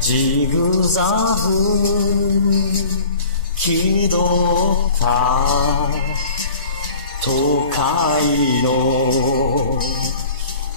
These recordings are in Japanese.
ジグザグ気取った都会の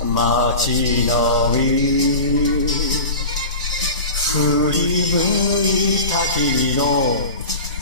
街並み振り向いた君の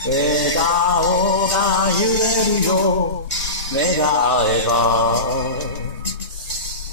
笑顔が揺れるよ目が合えば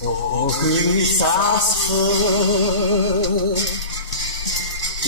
僕に刺す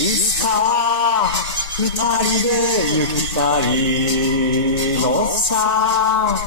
いつかは二人で行きたいのさ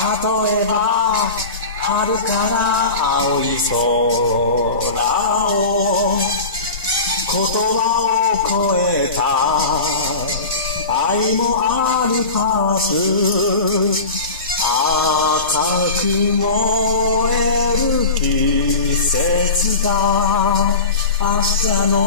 例えば春から青い空を言葉を超えた愛もあるはず赤く燃える季節が日の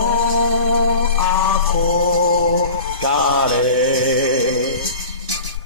憧れ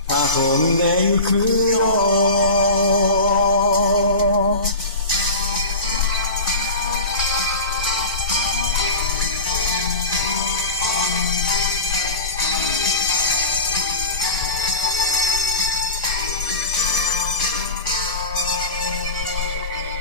運んでゆくよ。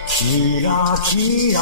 キラキラ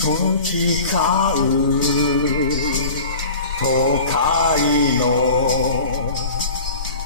と光る都会の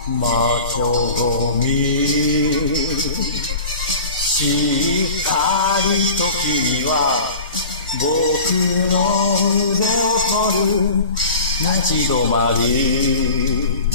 魔境にしっかりと君は僕の腕を取る。立ち止まり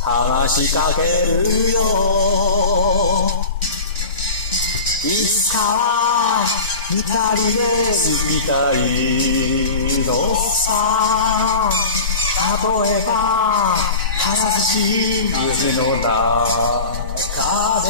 話しかけるよ。いつか二人で行きたいのさ例えば晴しい夢の中で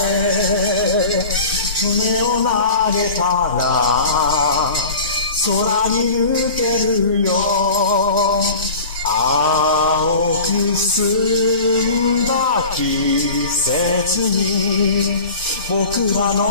船を投げたら空に抜けるよ青く澄んだ季節に僕らの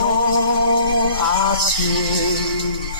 明日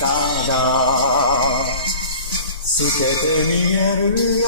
が透けて見えるよ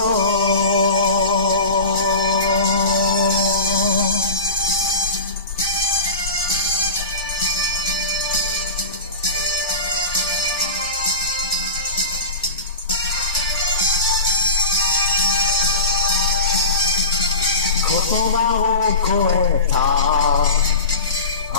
言葉を超えた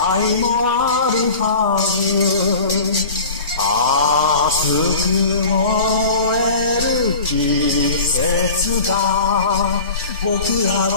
愛もあるはず。熱く燃える季節が僕らの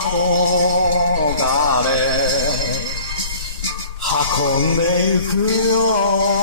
憧れ。運んでゆくよ